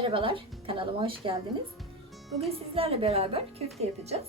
Merhabalar, kanalıma hoş geldiniz. Bugün sizlerle beraber köfte yapacağız.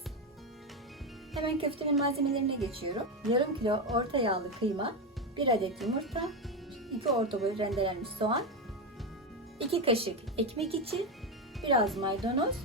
Hemen köftemin malzemelerine geçiyorum. Yarım kilo orta yağlı kıyma, 1 adet yumurta, 2 orta boy rendelenmiş soğan, 2 kaşık ekmek içi, biraz maydanoz,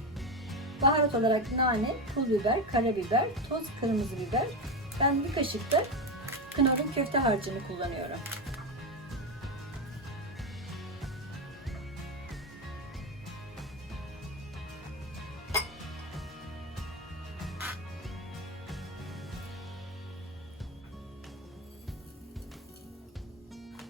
baharat olarak nane, pul biber, karabiber, toz kırmızı biber. Ben bir kaşık da Knorr'un köfte harcını kullanıyorum.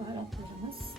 Baharatlarımız.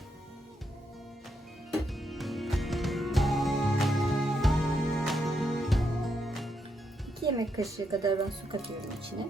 İki yemek kaşığı kadar ben su katıyorum içine.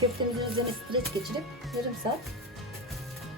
Köftemizin üzerine streç geçirip yarım saat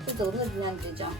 buzdolabında dinlendireceğim.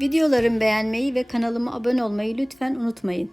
Videolarımı beğenmeyi ve kanalıma abone olmayı lütfen unutmayın.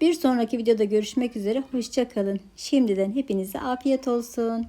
Bir sonraki videoda görüşmek üzere. Hoşçakalın. Şimdiden hepinize afiyet olsun.